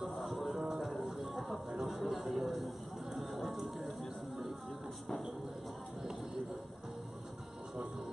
Thank you.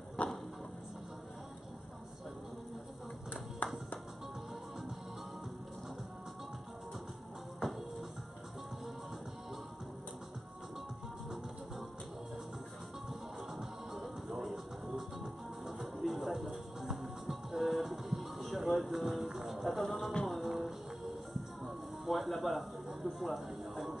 Attends, non, non, non. Euh... Ouais, là-bas, là. Tout au fond, là. À gauche.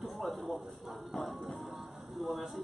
Tout au fond, là, tout droit. Ouais. Tout droit, merci.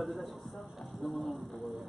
Pour la dotation, c'est ça Non, non, non, pour euh,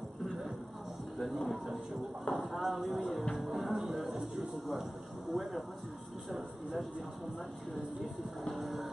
Dani, mais c'est un. Ah oui, oui. Euh, C'est toujours son quoi ouais, mais après, c'est tout ça. Et là, j'ai des lancements de match. Euh. Euh,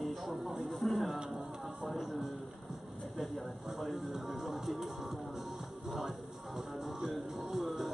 et je suis en train d'exercer un, un problème de clavier, un problème de, de joueur de tennis. Donc, euh, pareil. Euh, donc, euh, du coup, euh,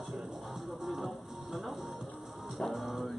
dans combien de temps? Maintenant? Euh,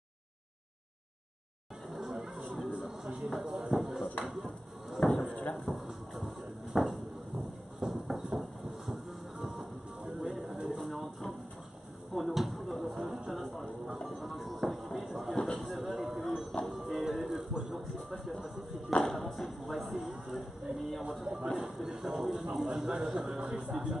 demi-finales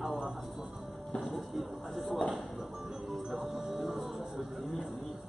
à, à ce soir. À ce soir.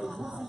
Oh,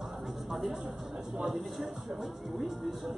Ah, Ah, des messieurs Oui, oui, bien sûr,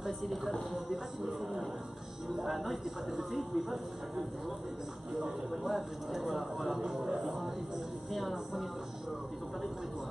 Ils les tables, ils les séries. Ah non, il n'était pas tête de série, il pouvait pas. Voilà, voilà. Ils ont un premier tour. Ils ont perdu le premier tour.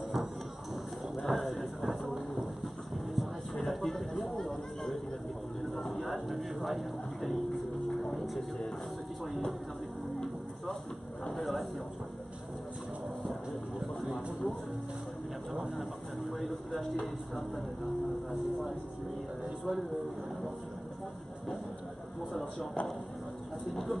Comment ça marche c'est comme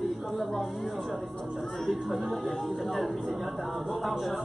c'est l'avoir vu, Je suis à Resson, je suis à Resson, très bien. T'as bien le plus génial, t'as un bon acteur.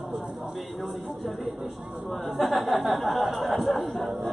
Mais mais on est vous qui avez été Voilà.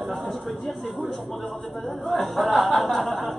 Parce que je peux dire, c'est vous le champion de Voilà.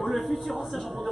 Ou le futur ancien champion de.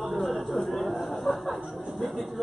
Mais Il y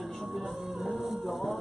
a des championnats du monde, d'Europe.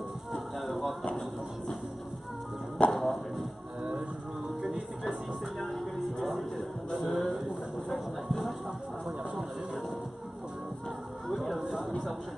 Ça enchaîne.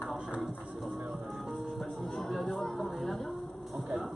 Ça enchaîne. Je sais pas si championnat d'Europe comme l'année dernière. En calme.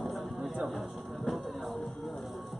On était en bien.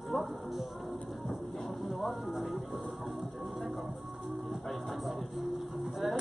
Toi T'es champion d'Europe D'accord. Euh,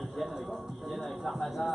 Ils viennent avec, ils viennent avec l'armada,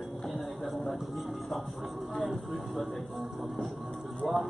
ils viennent avec la bombe atomique, ils partent sur les le truc, tu vois, t'as peux voir.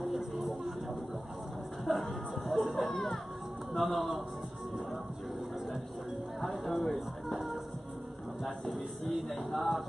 Non, non, non. Ah, ouais. Là, c'est Messi, Neymar,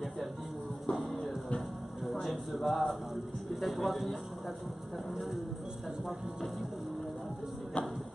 Yakabdi, Mouloumi, euh, euh, James Et t'as de venir, t'as combien de.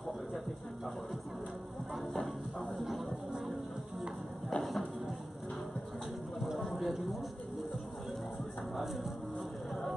Trois, quatre équipes? Par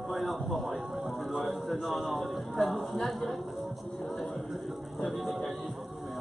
Ouais, non, pas parler. Non, non. T'as le final direct?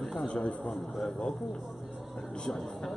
Putain, j'y arrive pas. mais- Ouais, bravo. J'y arrive pas.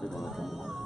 Fait dans la caméra.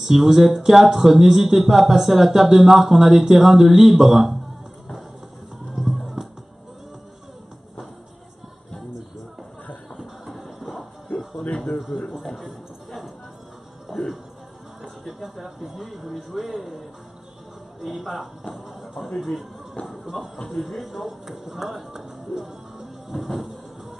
Si vous êtes quatre, n'hésitez pas à passer à la table de marque, on a des terrains de libre.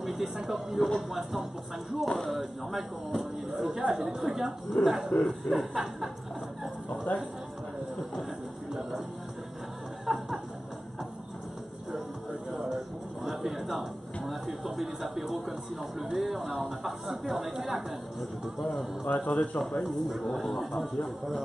Vous mettez 50 000 euros pour un stand pour 5 jours, euh, c'est normal qu'il y ait des flocages et des trucs, hein. Portage On a fait, attends, on a fait tomber les apéros comme s'il en pleuvait, on a, on a participé, on a été là quand même. Moi, j'étais pas là. moi. On attendait de champagne, nous, mais bon, on va repartir. J'étais pas là.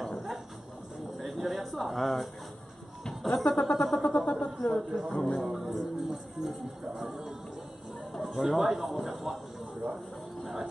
Vous allez venir hier soir. Ah, ouais. Oh, sais quoi, il va en refaire trois. Ah ouais.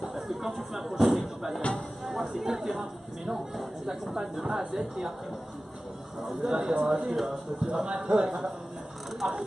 Parce que quand tu fais un projet technopaddle, tu crois que c'est que le terrain. Mais non, on t'accompagne de A à Z et après.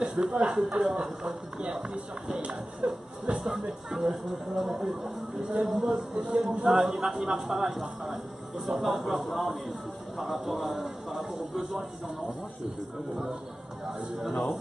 Je vais pas acheter pas le Qui a appuyé sur play là Ah, il, marche, il marche pas mal, il marche pas mal. Ils sont pas encore là, mais par rapport, à, par rapport aux besoins qu'ils en ont. Non.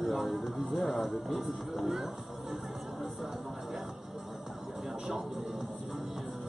Le nous, je pas. champ. Ils ont mis euh,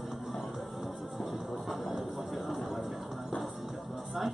85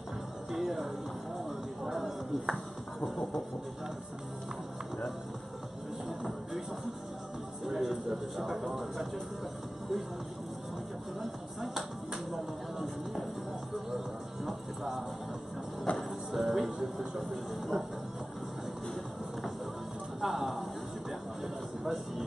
et euh, ils euh, déjà. Ils. Je pas ils sont 80, ils sont 5. Ils nous en ont un demi. Non, c'est pas. Oui. Ah, super. Je sais pas si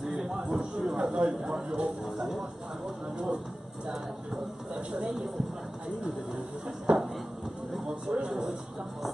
des brochures à taille pour un bureau. Un bureau. Ouais,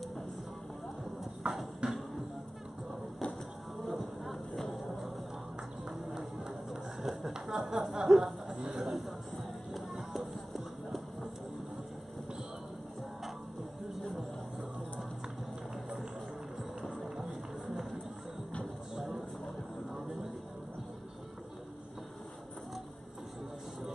yeah.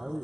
Ah oui.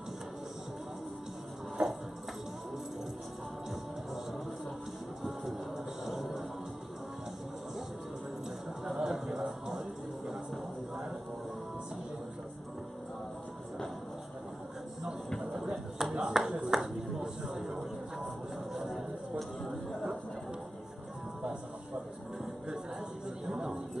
J'ai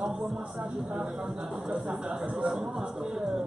Envoie-moi ça, pas. Comme ça. Sinon, après. euh,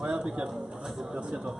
Ouais, impeccable. Merci à toi.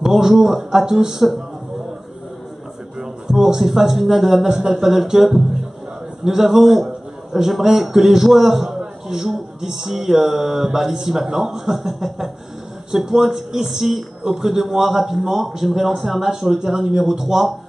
Bonjour à tous pour ces phases finales de la National Paddle Cup. Nous avons, j'aimerais que les joueurs qui jouent d'ici, euh, bah, d'ici maintenant, se pointent ici auprès de moi rapidement. J'aimerais lancer un match sur le terrain numéro 3.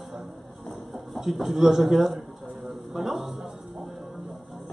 Tu, tu dois jouer à quelle heure Maintenant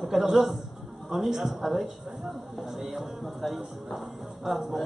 À 14h En mixte Avec Ah bon.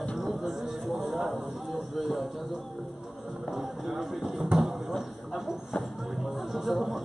Ah bon.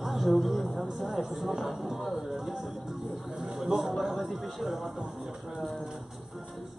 Ah, j'ai oublié. Ah, c'est vrai, il faut se. Bon, on va, on va se dépêcher alors attends. Euh...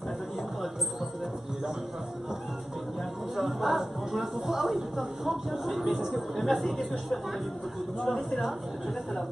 Attends, il est où ton adversaire personnel Il est là. Ah, on joue contre Ah oui, putain, trop bien joué. Mais, mais, c'est ce que... mais merci, qu'est-ce que je fais à ton avis Tu vas rester là restes là.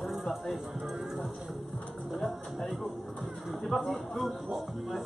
On y va, allez. Allez, go. C'est parti, go. Ouais.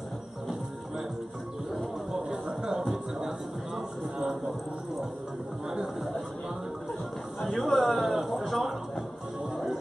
Il est où, euh, Jean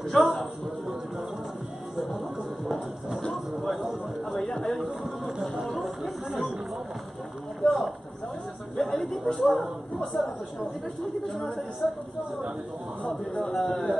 Jean Mais allez, dépêche-toi Comment ça, dépêche-toi Dépêche-toi, dépêche-toi, ça Oh euh,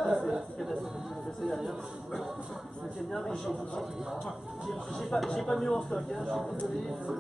je sais bien, mais j'ai pas, pas mieux en stock, hein, je suis désolé. Je vais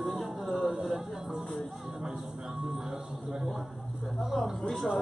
venir de, la pierre, donc... euh, Oui, je suis un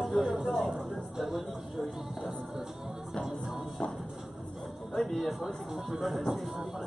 Oui, mais le problème, c'est que pas la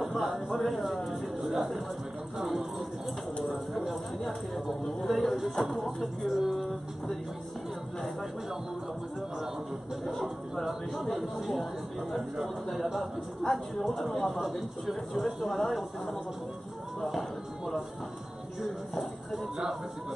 enfin, moi, mais là, je suis au courant peut-être que vous allez jouer ici, vous n'allez pas jouer dans vos dans vos heures. Voilà, mais je suis. Vous là-bas. Ah, tu ne retourneras pas. Tu resteras là et on fait ça dans un coin. Voilà. Je, suis très net. Là, après, c'est pas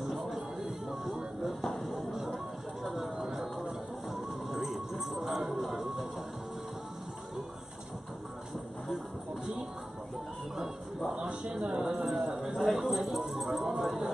Enchaîne.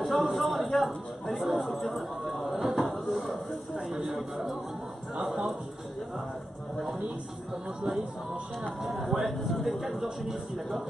Jean, Jean, les gars, allez, go, sur le terrain. Un. En comme on joue à X, on enchaîne après. Ouais, si vous êtes quatre, vous enchaînez ici, d'accord?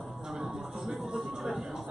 Dit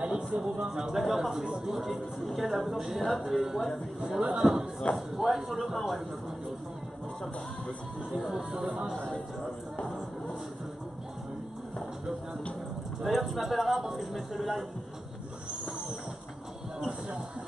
Alix 020. D'accord, parfait. Ok, nickel, là, vous enchaînez là, et. Sur le 1. Ouais, sur le 1, ouais. Sympa. C'est pour sur le 1. D'ailleurs, tu m'appelleras parce que je mettrai le live.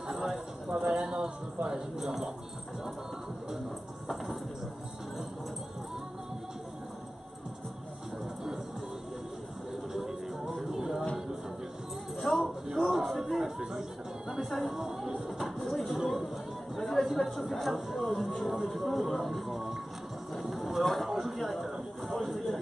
Ouais. Ouais, bah là, non, je peux pas, là, j'ai plus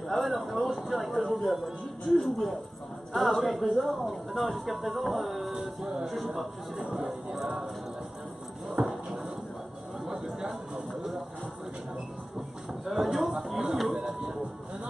Ah ouais, non, vraiment, on joue direct. Tu joues bien. Ah oui. Jusqu'à présent, Non, jusqu'à présent, euh, je joue pas. Je suis d'accord. Euh, Yo, il est où, Yo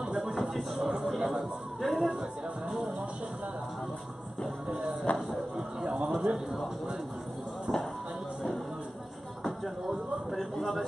Il a posé une question. Viens, viens, viens. On enchaîne là. On va manger Il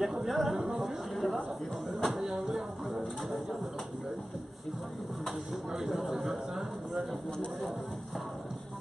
y a combien là?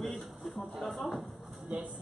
Oui, c'est Francky Vincent. Yes.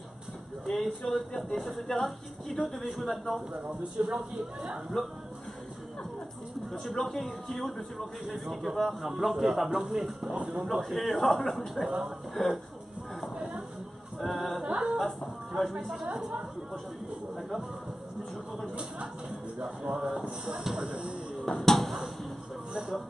Et sur, le ter- et sur ce terrain, qui, qui d'autre devait jouer maintenant Monsieur Blanquier. Blo- Monsieur Blanquet, qui est où Monsieur Blanquet J'ai vu quelque part. Non, Blanquet, pas Blanquet. Blanquet, oh Blanquet. Euh, tu vas jouer ici. D'accord Tu joues contre le D'accord.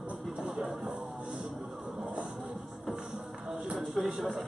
Tu, tu connais chez Massacre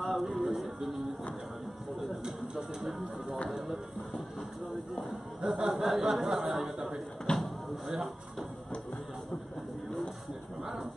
Ah oui, oui, oui. Regarde. C'est pas mal. hein.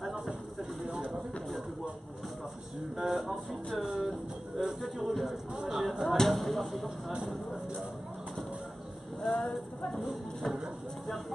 Ah non, ça, ça c'est géant. Il y a que voir. Euh, ensuite, euh, euh, toi tu reviens. Euh, Tiens, il